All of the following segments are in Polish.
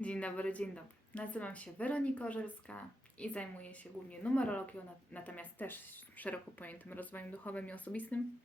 Dzień dobry, dzień dobry. Nazywam się Weronika Orzelska i zajmuję się głównie numerologią, na- natomiast też szeroko pojętym rozwojem duchowym i osobistym.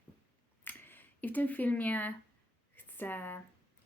I w tym filmie chcę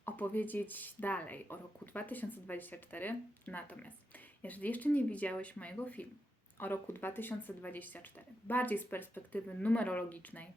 opowiedzieć dalej o roku 2024. Natomiast, jeżeli jeszcze nie widziałeś mojego filmu o roku 2024, bardziej z perspektywy numerologicznej,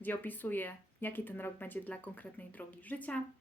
gdzie opisuję, jaki ten rok będzie dla konkretnej drogi życia,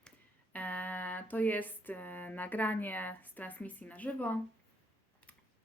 To jest e, nagranie z transmisji na żywo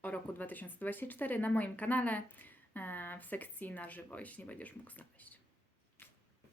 o roku 2024 na moim kanale e, w sekcji na żywo, jeśli nie będziesz mógł znaleźć.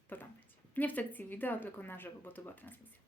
To tam będzie. Nie w sekcji wideo, tylko na żywo, bo to była transmisja.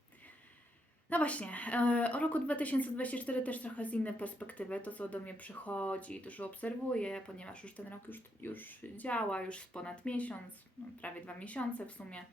No właśnie, e, o roku 2024 też trochę z innej perspektywy, to co do mnie przychodzi, że obserwuję, ponieważ już ten rok już, już działa, już ponad miesiąc, no, prawie dwa miesiące w sumie,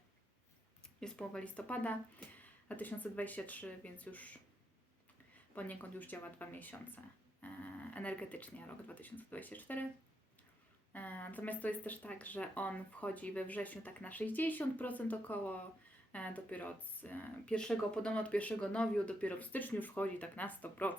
jest połowa listopada. 2023, więc już poniekąd już działa dwa miesiące e, energetycznie rok 2024. E, Natomiast to jest też tak, że on wchodzi we wrześniu tak na 60% około, e, dopiero od pierwszego, podobno od pierwszego nowiu, dopiero w styczniu już wchodzi tak na 100%.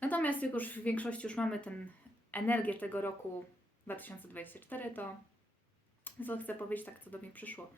Natomiast jak już w większości już mamy ten energię tego roku 2024, to co chcę powiedzieć, tak co do mnie przyszło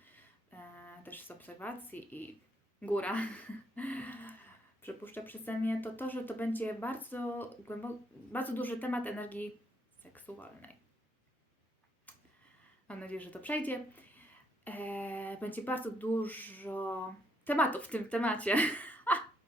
też z obserwacji i góra przypuszcza przeze mnie, to to, że to będzie bardzo, głębo, bardzo duży temat energii seksualnej. Mam nadzieję, że to przejdzie. E, będzie bardzo dużo tematów w tym temacie.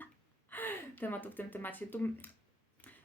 tematów w tym temacie. Tu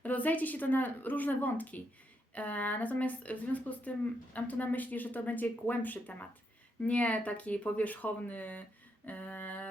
rozejdzie się to na różne wątki. E, natomiast w związku z tym mam to na myśli, że to będzie głębszy temat. Nie taki powierzchowny,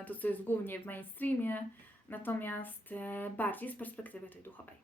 to co jest głównie w mainstreamie, natomiast e, bardziej z perspektywy tej duchowej.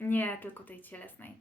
Nie tylko tej cielesnej,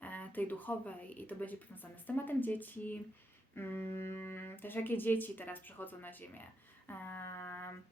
e, tej duchowej i to będzie powiązane z tematem dzieci, mm, też jakie dzieci teraz przychodzą na ziemię. Em,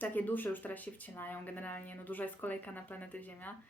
Takie dusze już teraz się wcielają, generalnie no duża jest kolejka na planetę Ziemia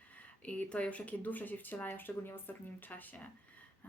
i to już jakie dusze się wcielają, szczególnie w ostatnim czasie, e,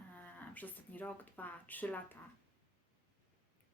przez ostatni rok, dwa, trzy lata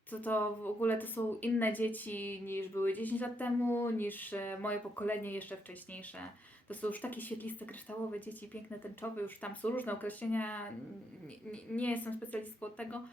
to to w ogóle to są inne dzieci niż były 10 lat temu, niż e, moje pokolenie jeszcze wcześniejsze. To są już takie świetliste, kryształowe dzieci, piękne, tęczowe, już tam są różne określenia, nie, nie, nie jestem specjalistką od tego.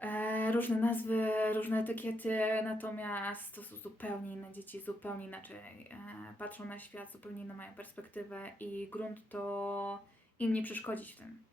E, różne nazwy, różne etykiety, natomiast to są zupełnie inne dzieci, zupełnie inaczej e, patrzą na świat, zupełnie inną mają perspektywę i grunt to im nie przeszkodzić w tym.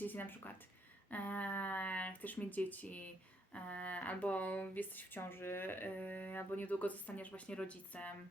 Dzieci na przykład e, chcesz mieć dzieci, e, albo jesteś w ciąży, e, albo niedługo zostaniesz właśnie rodzicem,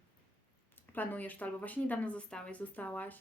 planujesz to, albo właśnie niedawno zostałeś, zostałaś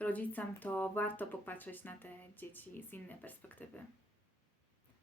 rodzicem, to warto popatrzeć na te dzieci z innej perspektywy.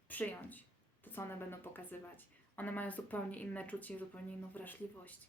Przyjąć to, co one będą pokazywać. One mają zupełnie inne czucie, zupełnie inną wrażliwość,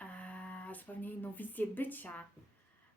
e, zupełnie inną wizję bycia.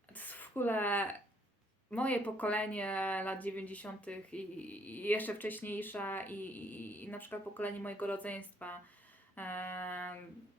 To jest w ogóle moje pokolenie lat 90. i, jeszcze wcześniejsza i, i, i na przykład pokolenie mojego rodzeństwa em,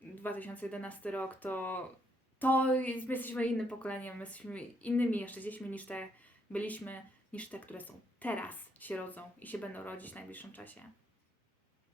2011 rok to to my jesteśmy innym pokoleniem, my jesteśmy innymi jeszcze dziećmi niż te byliśmy, niż te, które są teraz się rodzą i się będą rodzić w najbliższym czasie.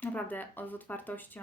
Naprawdę z otwartością,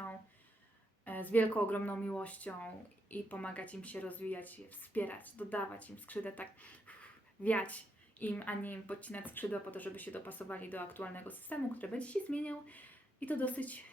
e, z wielką, ogromną miłością i pomagać im się rozwijać, wspierać, dodawać im skrzydeł, tak wiać im, a nie im podcinać skrzydła po to, żeby się dopasowali do aktualnego systemu, który będzie się zmieniał i to dosyć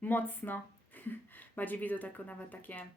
mocno. Bardziej widzę tylko nawet takie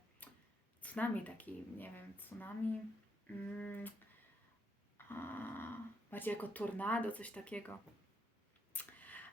tsunami, taki, nie wiem, tsunami. Mm, a, bardziej jako tornado, coś takiego.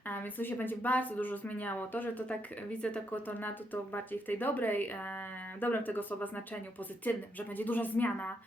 A więc tu się będzie bardzo dużo zmieniało. To, że to tak widzę taką tornado, to bardziej w tej dobrej, e, dobrym tego słowa znaczeniu, pozytywnym, że będzie duża zmiana.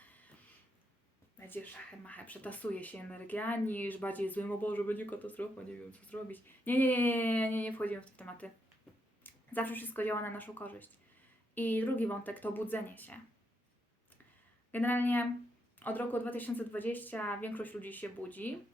Będzie szachem przetasuje się energia, niż bardziej złym, o Boże, będzie katastrofa, nie wiem co zrobić. Nie, nie, nie, nie, nie, nie, nie wchodzimy w te tematy. Zawsze wszystko działa na naszą korzyść. I drugi wątek to budzenie się. Generalnie od roku 2020 większość ludzi się budzi,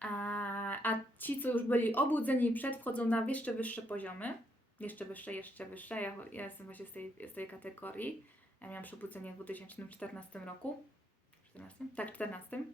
a, a ci, co już byli obudzeni przed, wchodzą na jeszcze wyższe poziomy. Jeszcze wyższe, jeszcze wyższe. Ja, ja jestem właśnie z tej, z tej kategorii. Ja miałam przebudzenie w 2014 roku. 14? Tak, 14.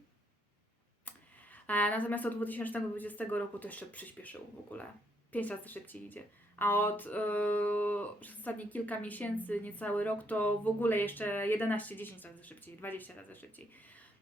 A natomiast od 2020 roku to jeszcze przyspieszył w ogóle. 5 razy szybciej idzie. A od yy, ostatnie kilka miesięcy, niecały rok, to w ogóle jeszcze 11-10 razy szybciej, 20 razy szybciej.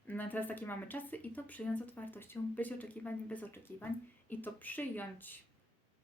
No teraz takie mamy czasy i to przyjąć z otwartością, być oczekiwań bez oczekiwań i to przyjąć,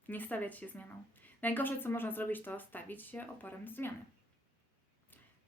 nie stawiać się zmianą. Najgorsze, co można zrobić, to stawić się oporem zmiany.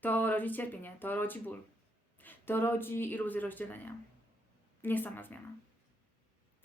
To rodzi cierpienie, to rodzi ból, to rodzi iluzję rozdzielenia. Nie sama zmiana.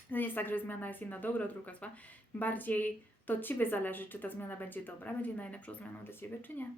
To nie jest tak, że zmiana jest jedna dobra, druga zła. Bardziej to od Ciebie zależy, czy ta zmiana będzie dobra, będzie najlepszą zmianą dla Ciebie, czy nie.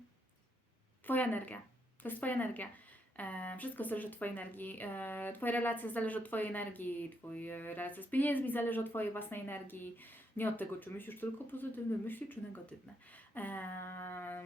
Twoja energia. To jest Twoja energia. E, wszystko zależy od Twojej energii. E, twoja relacja zależy od Twojej energii. Twoja relacja z pieniędzmi zależy od Twojej własnej energii. Nie od tego, czy myślisz tylko pozytywne myśli, czy negatywne. E,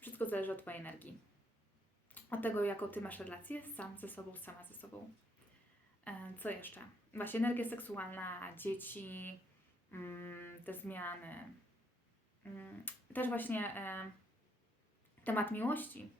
wszystko zależy od Twojej energii. Od tego, jaką Ty masz relację sam ze sobą, sama ze sobą. E, co jeszcze? Właśnie energia seksualna, dzieci, mm, te zmiany. Mm, też właśnie e, temat miłości.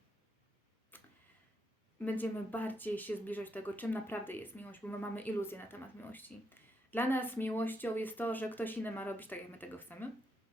Będziemy bardziej się zbliżać do tego, czym naprawdę jest miłość, bo my mamy iluzję na temat miłości. Dla nas miłością jest to, że ktoś inny ma robić tak, jak my tego chcemy.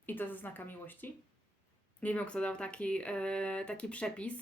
I to ze znaka miłości. Nie wiem, kto dał taki, e, taki przepis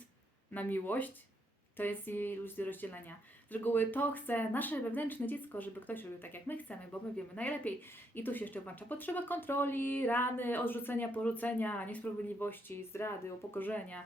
na miłość. To jest jej iluzja rozdzielenia. Z reguły to chce nasze wewnętrzne dziecko, żeby ktoś robił tak, jak my chcemy, bo my wiemy najlepiej. I tu się jeszcze włącza potrzeba kontroli, rany, odrzucenia, porzucenia, niesprawiedliwości, zdrady, upokorzenia.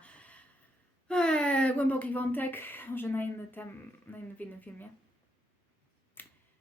Eee, głęboki wątek, może na inny tem, na w innym filmie.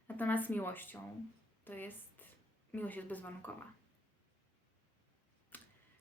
Natomiast miłością to jest, miłość jest bezwarunkowa.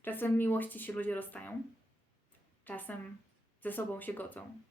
Czasem miłości się ludzie rozstają, czasem ze sobą się godzą.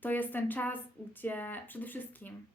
To jest ten czas, gdzie przede wszystkim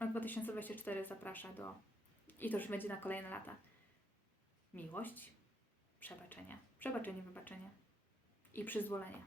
rok 2024 zaprasza do, i to już będzie na kolejne lata, miłość, przebaczenie, przebaczenie, wybaczenie i przyzwolenie.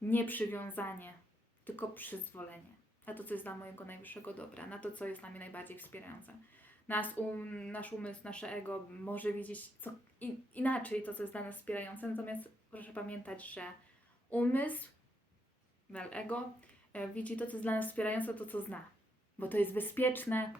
Nie przywiązanie, tylko przyzwolenie. Na to, co jest dla mojego najwyższego dobra, na to, co jest dla mnie najbardziej wspierające. Nas um, nasz umysł, nasze ego może widzieć co, i, inaczej to, co jest dla nas wspierające, natomiast proszę pamiętać, że umysł, well, ego, e, widzi to, co jest dla nas wspierające, to, co zna, bo to jest bezpieczne,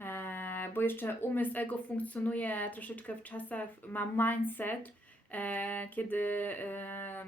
e, bo jeszcze umysł, ego funkcjonuje troszeczkę w czasach, ma mindset, e, kiedy e,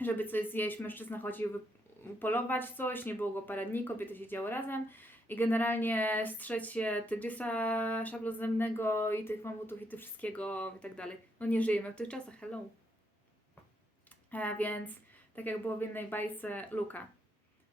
żeby coś zjeść, mężczyzna chodził polować coś, nie było go parę dni, kobiety siedziały razem i generalnie strzeć się tygrysa szablozemnego i tych mamutów i tych wszystkiego i tak dalej. No nie żyjemy w tych czasach, hello. E, więc tak jak było w jednej bajce Luka,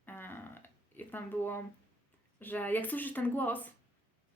e, jak tam było, że jak słyszysz ten głos,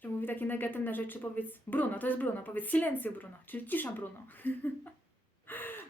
że mówi takie negatywne rzeczy, powiedz Bruno, to jest Bruno, powiedz silencio Bruno, czyli cisza Bruno.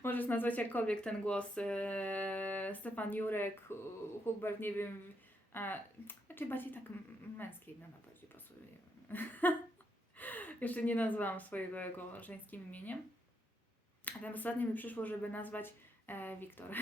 Możesz nazwać jakkolwiek ten głos e, Stefan Jurek, Hu- Hubert, nie wiem, e, znaczy bardziej tak męskiej na bardziej pasuje. Jeszcze nie nazwałam swojego jego żeńskim imieniem. A tam ostatnio mi przyszło, żeby nazwać e, Wiktor.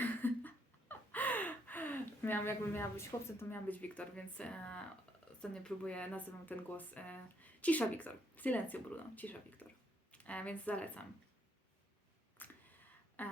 miałam, jakbym miała być chłopcem, to miałam być Wiktor, więc e, ostatnio próbuję, nazywam ten głos e, Cisza Wiktor. Silencio Bruno, Cisza Wiktor. E, więc zalecam. E,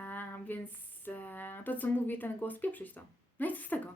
więc e, to, co mówi ten głos, pieprzyć to. No i co z tego?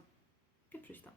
Pieprzyć to.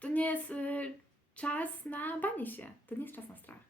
To nie jest y, czas na banie się. To nie jest czas na strach.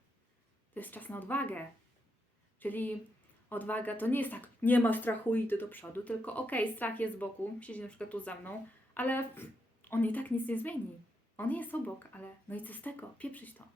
To jest czas na odwagę. Czyli odwaga to nie jest tak, nie ma strachu, idę do przodu, tylko okej, strach jest z boku, siedzi na przykład tu za mną, ale on i tak nic nie zmieni. On jest obok, ale no i co z tego? Pieprzyć to.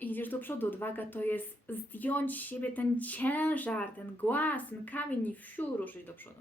I idziesz do przodu. Odwaga to jest zdjąć z siebie ten ciężar, ten głaz, ten kamień i wsiu ruszyć do przodu.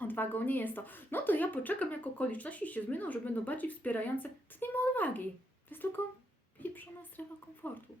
Odwagą nie jest to, no to ja poczekam, jak okoliczności się zmienią, że będą bardziej wspierające. To nie ma odwagi. To jest tylko pieprzona strefa komfortu.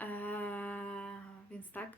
Eee, więc tak.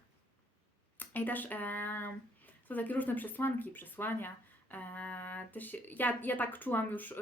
I też eee, są takie różne przesłanki, przesłania. Eee, też ja, ja tak czułam już y,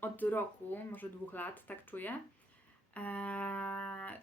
od roku, może dwóch lat, tak czuję. Eee,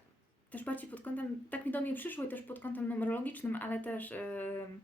też bardziej pod kątem, tak mi do mnie przyszło i też pod kątem numerologicznym, ale też em,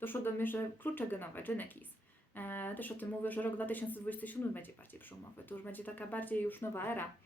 doszło do mnie, że klucze genowe, Genekis. E, też o tym mówię, że rok 2027 będzie bardziej przełomowy. To już będzie taka bardziej już nowa era.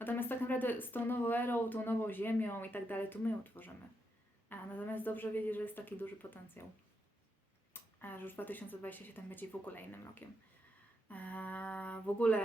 Natomiast tak naprawdę z tą nową erą, tą nową ziemią i tak dalej, to my ją tworzymy. Natomiast dobrze wiedzieć, że jest taki duży potencjał. Że już 2027 będzie w ogóle innym rokiem. E, w ogóle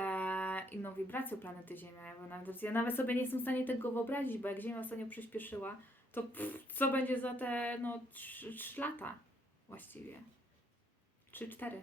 inną wibracją planety Ziemia. Bo nawet, ja nawet sobie nie jestem w stanie tego wyobrazić, bo jak Ziemia ostatnio przyspieszyła, to pff, co będzie za te no 3 lata właściwie? 3-4.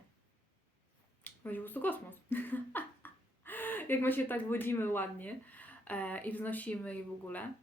Będzie po prostu kosmos. jak my się tak wodzimy ładnie e, i wznosimy i w ogóle,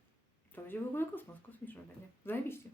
to będzie w ogóle kosmos, kosmiczny będzie. Zajebiście.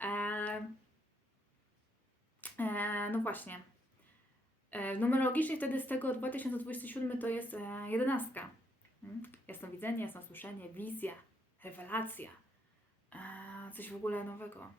E, e, no właśnie. E, numerologicznie wtedy z tego 2027 to jest e, jedenastka. Mm? Jasnowidzenie, jasnosłyszenie, wizja, rewelacja. E, coś w ogóle nowego.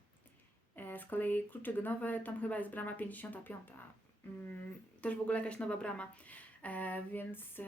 Z kolei kluczyk nowe, tam chyba jest brama 55. Mm, też w ogóle jakaś nowa brama. Więc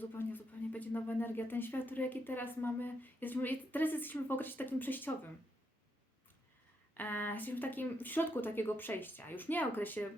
zupełnie, zupełnie będzie nowa energia. Ten świat, który jaki teraz mamy, jesteśmy, teraz jesteśmy w okresie takim przejściowym. Jesteśmy w takim, w środku takiego przejścia. Już nie okresie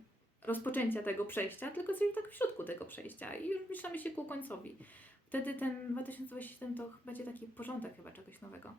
rozpoczęcia tego przejścia, tylko jesteśmy tak w środku tego przejścia i już zbliżamy się ku końcowi. Wtedy ten 2027 to będzie taki porządek chyba czegoś nowego.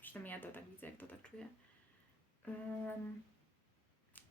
Przynajmniej ja to tak widzę, jak to tak czuję. Ym,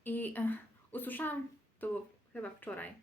I e, usłyszałam, to było chyba wczoraj,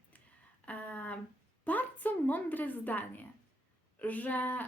e, bardzo mądre zdanie, że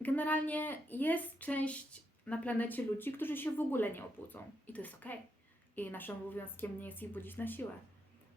generalnie jest część na planecie ludzi, którzy się w ogóle nie obudzą. I to jest okej. I naszym obowiązkiem nie jest ich budzić na siłę.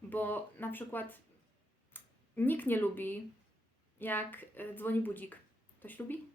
Bo na przykład nikt nie lubi, jak e, dzwoni budzik. Ktoś lubi?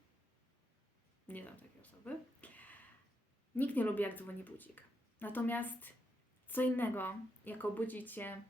Nie znam takiej osoby. Nikt nie lubi, jak dzwoni budzik. Natomiast co innego, jak obudzi cię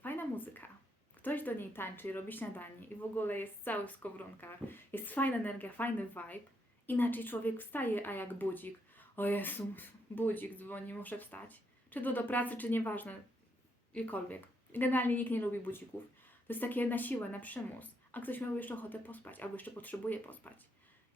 fajna muzyka, ktoś do niej tańczy i robi śniadanie i w ogóle jest cały w skowronkach, jest fajna energia, fajny vibe, inaczej człowiek wstaje, a jak budzik, o Jezu, budzik dzwoni, muszę wstać. Czy to do pracy, czy nieważne, jakkolwiek. Generalnie nikt nie lubi budzików. To jest takie na siłę, na przymus. A ktoś miał jeszcze ochotę pospać, albo jeszcze potrzebuje pospać.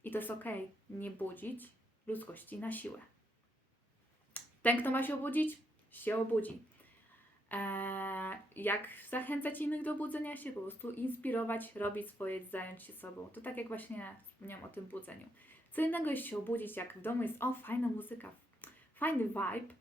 I to jest okej, nie budzić ludzkości na siłę. Ten, kto ma się obudzić, się obudzi. Eee, jak zachęcać innych do budzenia się? Po prostu inspirować, robić swoje, zająć się sobą. To tak jak właśnie wspomniałam o tym budzeniu. Co innego jest się obudzić, jak w domu jest, o, fajna muzyka, fajny vibe,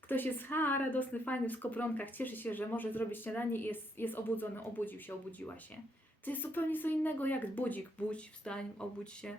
ktoś jest, ha, radosny, fajny w skowronkach, cieszy się, że może zrobić śniadanie i jest, jest obudzony, obudził się, obudziła się. To jest zupełnie co innego jak budzik, budź, wstań, obudź się.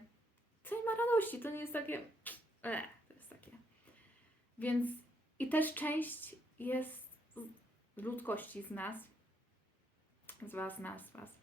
Co nie ma radości, to nie jest takie, e, to jest takie. Więc i też część jest ludzkości, z nas, z was, nas, was,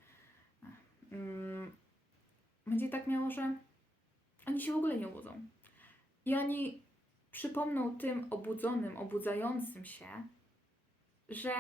mm, będzie tak miało, że oni się w ogóle nie obudzą. I oni przypomną tym obudzonym, obudzającym się, że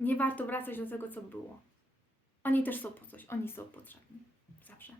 nie warto wracać do tego, co było. Oni też są po coś, oni są potrzebni. Zawsze.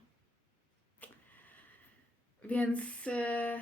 Więc e,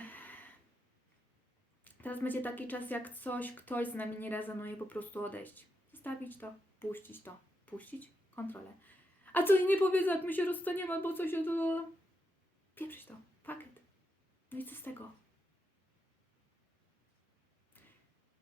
teraz będzie taki czas, jak coś, ktoś z nami nie rezonuje, po prostu odejść. Zostawić to, puścić to, puścić kontrolę. A co inni powiedzą, jak my się rozstaniemy, albo coś to... Pieprzyć to, pakiet. No i co z tego?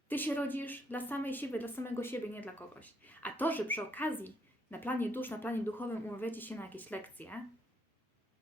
Ty się rodzisz dla samej siebie, dla samego siebie, nie dla kogoś. A to, że przy okazji na planie dusz, na planie duchowym umawiacie się na jakieś lekcje,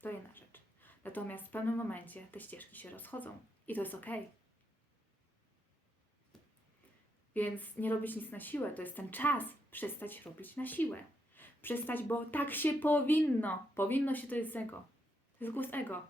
to jedna rzecz. Natomiast w pewnym momencie te ścieżki się rozchodzą i to jest okej. Więc nie robić nic na siłę, to jest ten czas przestać robić na siłę. Przestać, bo tak się powinno. Powinno się to jest ego. To jest głos ego.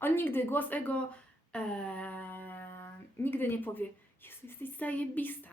On nigdy, głos ego, ee, nigdy nie powie, Jezu, jesteś zajebista.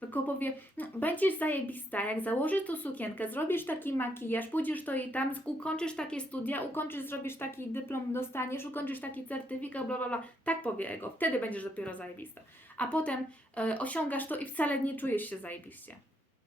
Tylko powie, no, będziesz zajebista, jak założysz tą sukienkę, zrobisz taki makijaż, pójdziesz to i tam, ukończysz takie studia, ukończysz, zrobisz taki dyplom, dostaniesz, ukończysz taki certyfikat, bla, bla, bla. Tak powie ego, wtedy będziesz dopiero zajebista. A potem e, osiągasz to i wcale nie czujesz się zajebiście.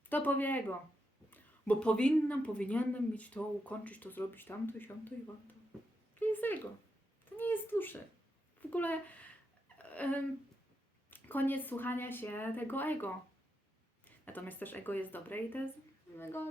To powie ego. Bo powinnam, powinienem mieć to, ukończyć to, zrobić tamto, siamto i wamto. To jest ego. To nie jest duszy. W ogóle em, koniec słuchania się tego ego. Natomiast też ego jest dobre i to jest ego,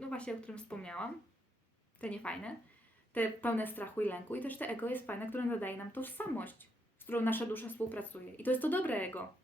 no właśnie, o którym wspomniałam. Te niefajne, te pełne strachu i lęku. I też te ego jest fajne, które nadaje nam tożsamość, z którą nasza dusza współpracuje. I to jest to dobre ego.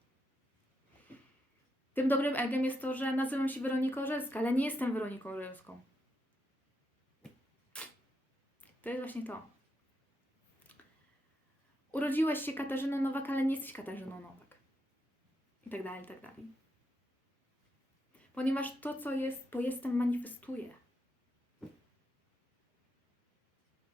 Tym dobrym egiem jest to, że nazywam się Weronika Orzelska, ale nie jestem Weroniką Orzelską. To jest właśnie to. Urodziłeś się Katarzyną Nowak, ale nie jesteś Katarzyną Nowak. I tak dalej, i tak dalej. Ponieważ to, co jest, bo jestem, manifestuje.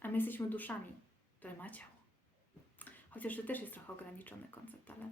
A my jesteśmy duszami, które ma ciało. Chociaż to też jest trochę ograniczony koncept, ale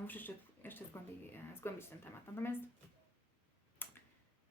muszę jeszcze, jeszcze zgłębić, e, zgłębić ten temat. Natomiast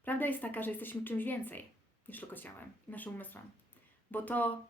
prawda jest taka, że jesteśmy czymś więcej niż tylko ciałem i naszym umysłem. Bo to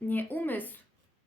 nie umysł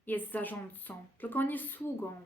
jest zarządcą, tylko on jest sługą.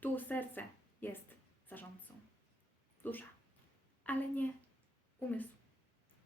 Tu serce jest zarządcą. Dusza. Ale nie umysł.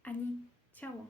Ani ciało.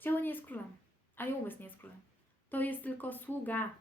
Ciało nie jest królem, a i umysł nie jest królem. To jest tylko sługa.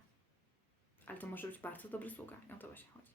Ale to może być bardzo dobry sługa. I o to właśnie chodzi.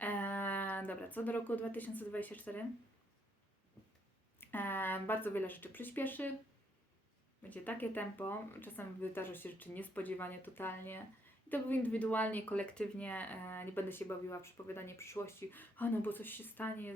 Eee, dobra, co do roku 2024. Eee, bardzo wiele rzeczy przyspieszy. Będzie takie tempo. Czasem wydarzą się rzeczy niespodziewanie totalnie. I to indywidualnie, kolektywnie. E, nie będę się bawiła w przepowiadanie przyszłości. A no, bo coś się stanie.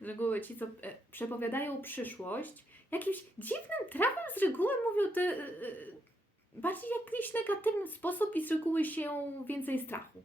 Z reguły ci, co e, przepowiadają przyszłość, jakimś dziwnym trafem z reguły mówią te e, bardziej w jakiś negatywny sposób i z reguły się więcej strachu.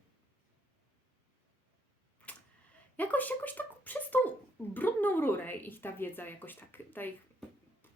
Jakoś, jakoś taką przez tą brudną rurę ich ta wiedza jakoś tak, ta ich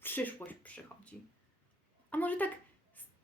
przyszłość przychodzi. A może tak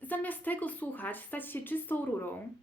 zamiast tego słuchać, stać się czystą rurą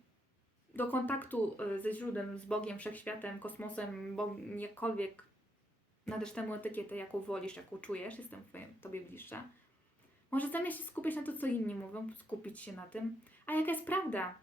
do kontaktu y, ze źródłem, z Bogiem, wszechświatem, kosmosem, Bogiem, jakkolwiek nadasz temu etykietę, jaką wolisz, jaką czujesz, jestem tobie bliższa. Może zamiast się skupiać na to, co inni mówią, skupić się na tym, a jaka jest prawda?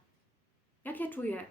Jak ja czuję?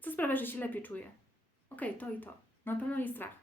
Co sprawia, że się lepiej czuję? Okej, to i to. Na pewno nie strach.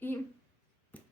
I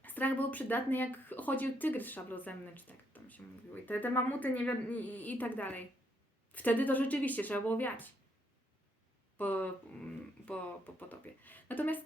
strach był przydatny, jak chodził tygrys szablozemny, czy tak tam się mówiło. I te, te mamuty nie wi- i, i tak dalej. Wtedy to rzeczywiście trzeba było wiać po, po, po potopie. Natomiast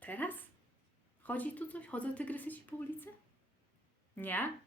teraz chodzi tu coś? Chodzą tygrysy ci po ulicy? Nie.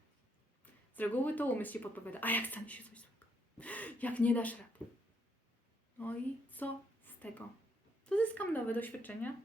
Z reguły to umysł ci podpowiada. A jak stanie się coś złego? Jak nie dasz rady? No i co z tego? To zyskam nowe doświadczenia.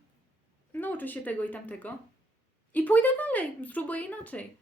Nauczę się tego i tamtego. I pójdę dalej. Spróbuję inaczej.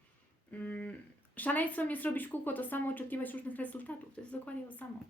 Mm, szaleństwem jest robić kółko to samo, oczekiwać różnych rezultatów. To jest dokładnie to samo.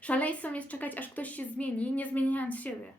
Szaleństwem jest czekać, aż ktoś się zmieni, nie zmieniając siebie.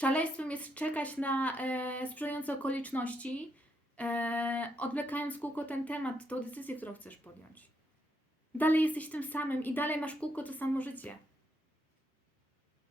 Szaleństwem jest czekać na e, sprzyjające okoliczności, e, odwlekając kółko ten temat, tą decyzję, którą chcesz podjąć. Dalej jesteś tym samym i dalej masz kółko to samo życie.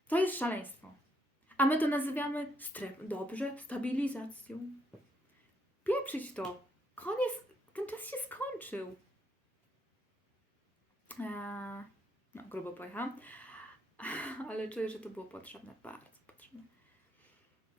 To jest szaleństwo. A my to nazywamy stref, dobrze, stabilizacją. Pieprzyć to. Koniec, ten czas się skończył. Eee, no, grubo pojechałam. Ale czuję, że to było potrzebne, bardzo.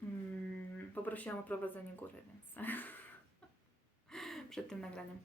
Mm, poprosiłam o prowadzenie góry, więc przed tym nagraniem.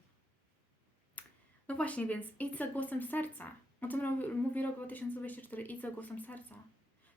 No właśnie, więc idź za głosem serca. O tym mówi rok 2024. Idź za głosem serca.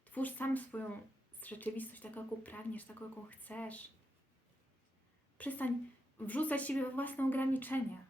Twórz sam swoją rzeczywistość taką, jaką pragniesz, taką, jaką chcesz. Przestań wrzucać siebie we własne ograniczenia.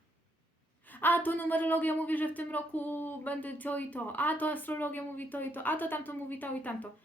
A to numerologia mówi, że w tym roku będę to i to. A to astrologia mówi to i to. A to tamto mówi to i tamto.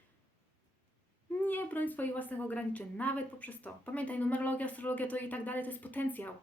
Nie broń swoich własnych ograniczeń, nawet poprzez to. Pamiętaj, numerologia, astrologia to i tak dalej to jest potencjał.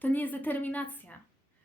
To nie jest determinacja.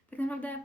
Tak naprawdę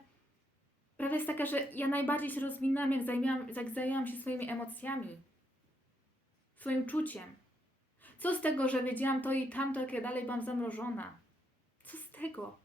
prawda jest taka, że ja najbardziej się rozwinęłam, jak zajęłam, jak się swoimi emocjami, swoim czuciem. Co z tego, że wiedziałam to i tamto, jak ja dalej byłam zamrożona? Co z tego?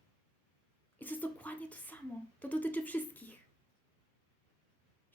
I to jest dokładnie to samo. To dotyczy wszystkich.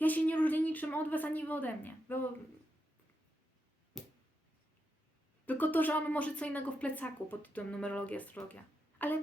Ja się nie różnię niczym od Was, ani Wy ode mnie. Bo... Tylko to, że mamy może co innego w plecaku pod tytułem numerologia, astrologia. Ale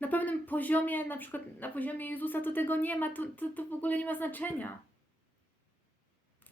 na pewnym poziomie, na przykład na poziomie Jezusa, to tego nie ma, to, to, to w ogóle nie ma znaczenia.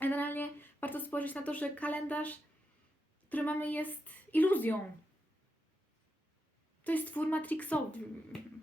Generalnie warto spojrzeć na to, że kalendarz, który mamy, jest iluzją. To jest twór Matrixowy.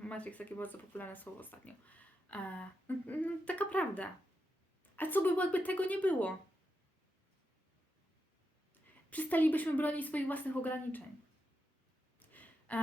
Matrix, takie bardzo popularne słowo ostatnio. E, no, no, taka prawda. A co by było, jakby tego nie było? Przestalibyśmy bronić swoich własnych ograniczeń. E,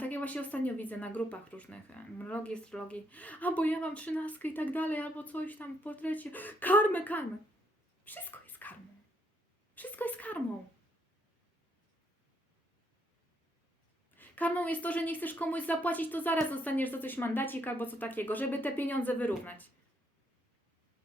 tak jak właśnie ostatnio widzę na grupach różnych, e, numerologii, astrologii, a bo ja mam trzynastkę i tak dalej, albo coś tam w portrecie, karmę, karmę. Wszystko jest karmą. Wszystko jest karmą. Karmą jest to, że nie chcesz komuś zapłacić, to zaraz dostaniesz za coś mandacik albo co takiego, żeby te pieniądze wyrównać.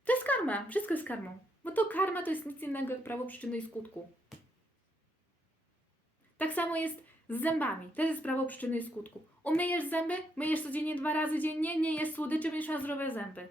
To jest karma. Wszystko jest karmą. Bo to karma to jest nic innego jak prawo przyczyny i skutku. Tak samo jest z zębami. To jest prawo przyczyny i skutku. Umyjesz zęby, myjesz codziennie dwa razy dziennie, nie jesz słodyczy, będziesz miał zdrowe zęby.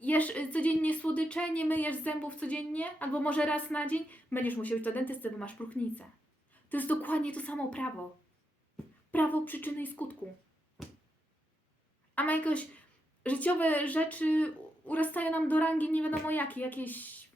Jesz y, codziennie słodycze, nie myjesz zębów codziennie, albo może raz na dzień, będziesz musiał iść do dentysty, bo masz próchnicę. To jest dokładnie to samo prawo. Prawo przyczyny i skutku. A ma jakoś życiowe rzeczy urastają nam do rangi nie wiadomo jakiej, jakieś...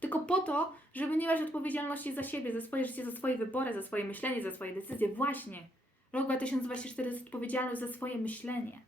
Tylko po to, żeby nie brać odpowiedzialności za siebie, za swoje życie, za swoje wybory, za swoje myślenie, za swoje decyzje. Właśnie. Rok 2024 jest odpowiedzialność za swoje myślenie.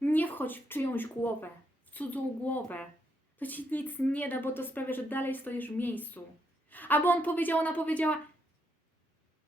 Nie wchodź w czyjąś głowę, w cudzą głowę. To ci nic nie da, bo to sprawia, że dalej stoisz w miejscu. Albo on powiedział, ona powiedziała.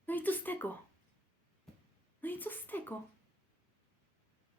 No i co z tego? No i co z tego?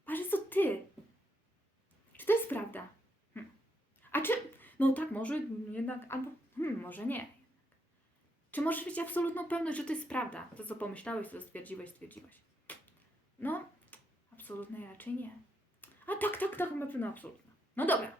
Patrz, co ty. Czy to jest prawda? A czy. No tak, może jednak, albo. Hmm, może nie. Czy możesz mieć absolutną pewność, że to jest prawda? To, co pomyślałeś, to stwierdziłeś, stwierdziłeś. No, absolutnie raczej nie. A tak, tak, tak, na pewno absolutna. No dobra.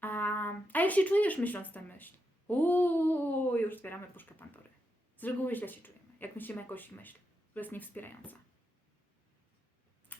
A, a jak się czujesz myśląc tę myśl? Uuu, już zbieramy puszkę Pandory. Z reguły źle się czujemy, jak myślimy jakąś myśl, która jest niewspierająca.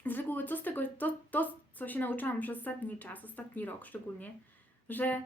Z reguły co z tego, to, to co się nauczyłam przez ostatni czas, ostatni rok szczególnie, że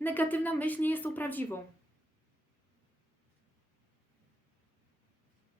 negatywna myśl nie jest tą prawdziwą.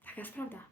Taka jest prawda.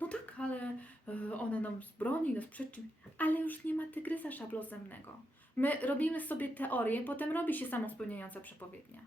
No tak, ale e, ona nam zbroni, nas przed. Ale już nie ma tygrysa szablozemnego. My robimy sobie teorię, potem robi się samospełniająca przepowiednia.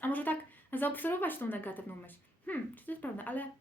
A może tak zaobserwować tą negatywną myśl. Hmm, czy to jest prawda, ale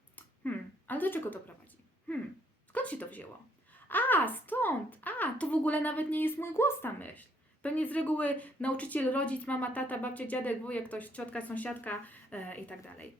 hmm, ale do czego to prowadzi? Hmm, skąd się to wzięło? A, stąd! A, to w ogóle nawet nie jest mój głos ta myśl. Pewnie z reguły nauczyciel, rodzic, mama, tata, babcia, dziadek, wujek, ktoś, ciotka, sąsiadka e, i tak dalej.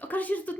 Okaże się, że to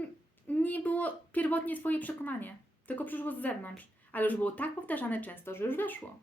nie było pierwotnie swoje przekonanie, tylko przyszło z zewnątrz, ale już było tak powtarzane często, że już weszło.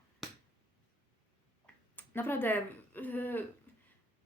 Naprawdę, yy,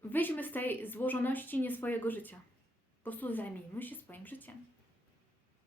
wyjdźmy z tej złożoności nie swojego życia. Po prostu zajmijmy się swoim życiem.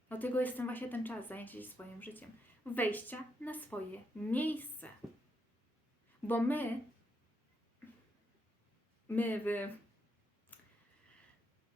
Dlatego jest ten właśnie ten czas zajęcia się swoim życiem. Wejścia na swoje miejsce. Bo my, my, wy,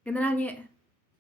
generalnie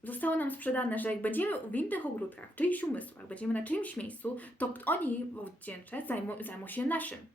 zostało nam sprzedane, że jak będziemy w innych ogródkach, w czyichś umysłach, będziemy na czyimś miejscu, to oni w oddzięcze zajmą, zajmą się naszym.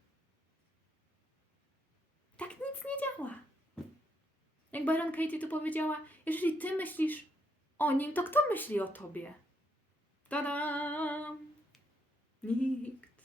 Tak nic nie działa. Jak Baron Katie tu powiedziała, jeżeli ty myślisz o nim, to kto myśli o tobie? Tada! Nikt.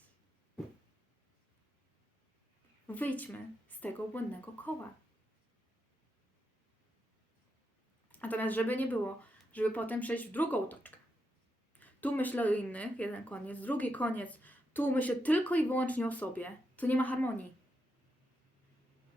Wyjdźmy z tego błędnego koła. Natomiast, żeby nie było, żeby potem przejść w drugą toczkę. Tu myślę o innych, jeden koniec, drugi koniec, tu myślę tylko i wyłącznie o sobie, to nie ma harmonii.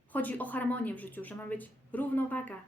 Chodzi o harmonię w życiu, że ma być równowaga.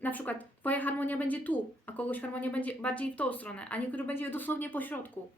Na przykład Twoja harmonia będzie tu, a kogoś harmonia będzie bardziej w tą stronę, a niektóry będzie dosłownie po środku.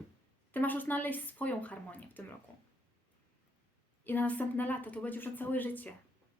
Ty masz znaleźć swoją harmonię w tym roku. I na następne lata to będzie już na całe życie.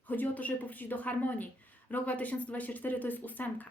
Chodzi o to, żeby powrócić do harmonii. Rok 2024 to jest ósemka.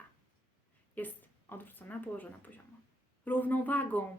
Jest odwrócona, położona poziomo. Równowagą.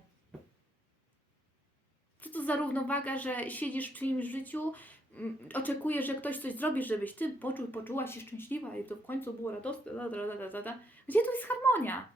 Co to za równowaga, że siedzisz w czyimś życiu, mm, oczekujesz, że ktoś coś zrobi, żebyś ty poczuł, poczuła się szczęśliwa i to w końcu było radosne. Da, da, da, da, da. Gdzie tu jest harmonia?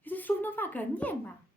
Gdzie to jest równowaga? Nie ma.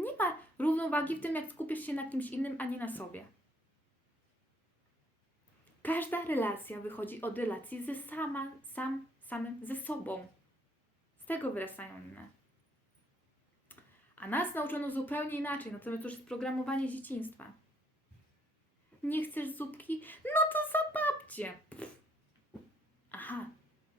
Nie ma równowagi w tym, jak skupisz się na kimś innym, a nie na sobie. Każda relacja wychodzi od relacji ze sama, sam, samym ze sobą. Z tego wyrastają inne. A nas nauczono zupełnie inaczej, natomiast to już jest programowanie dzieciństwa. Nie chcesz zupki? No to za babcię. Aha,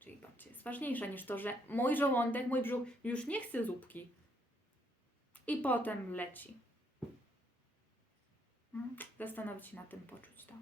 czyli babcia jest ważniejsza niż to, że mój żołądek, mój brzuch już nie chce zupki. I potem leci. Hmm? Zastanowić się nad tym, poczuć to.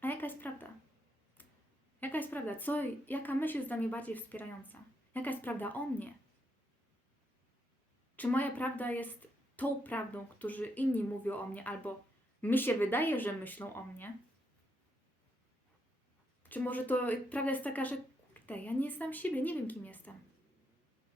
A jaka jest prawda? Jaka jest prawda? Co, jaka myśl jest dla mnie bardziej wspierająca? Jaka jest prawda o mnie? Czy moja prawda jest tą prawdą, którzy inni mówią o mnie, albo mi się wydaje, że myślą o mnie? Czy może to prawda jest taka, że kurde, ja nie znam siebie, nie wiem kim jestem.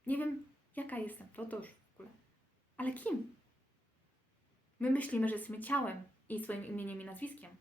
Nie wiem jaka jestem, to to już. Ale kim? My myślimy, że jesteśmy ciałem i swoim imieniem i nazwiskiem.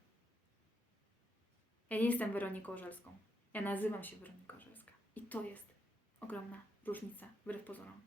Ja nie jestem Weroniką Orzelską. Ja nazywam się Weronika Orzelska. I to jest ogromna różnica, wbrew pozorom.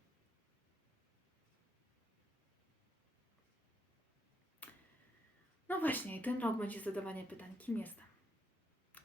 No właśnie, i ten rok będzie zadawanie pytań, kim jestem?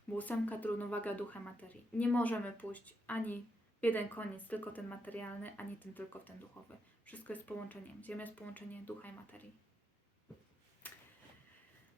Bo ósemka to równowaga ducha materii. Nie możemy pójść ani jeden koniec, tylko ten materialny, ani ten tylko ten duchowy. Wszystko jest połączeniem. Ziemia jest połączenie ducha i materii.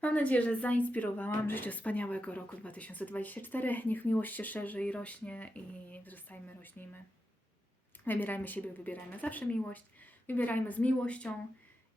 Mam nadzieję, że zainspirowałam. Życzę wspaniałego roku 2024. Niech miłość się szerzy i rośnie i wzrastajmy, rośnijmy. Wybierajmy siebie, wybierajmy zawsze miłość. Wybierajmy z miłością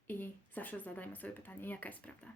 i zawsze zadajmy sobie pytanie, jaka jest prawda.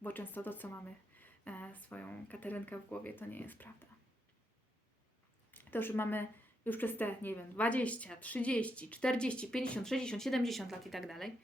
Bo często to, co mamy e, swoją katerynkę w głowie, to nie jest prawda. To, że mamy już przez te, nie wiem, 20, 30, 40, 50, 60, 70 lat i tak dalej,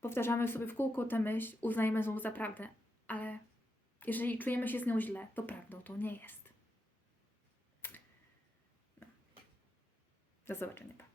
powtarzamy sobie w kółko tę myśl, uznajemy ją za prawdę, ale jeżeli czujemy się z nią źle, to prawdą to nie jest. No. Do zobaczenia.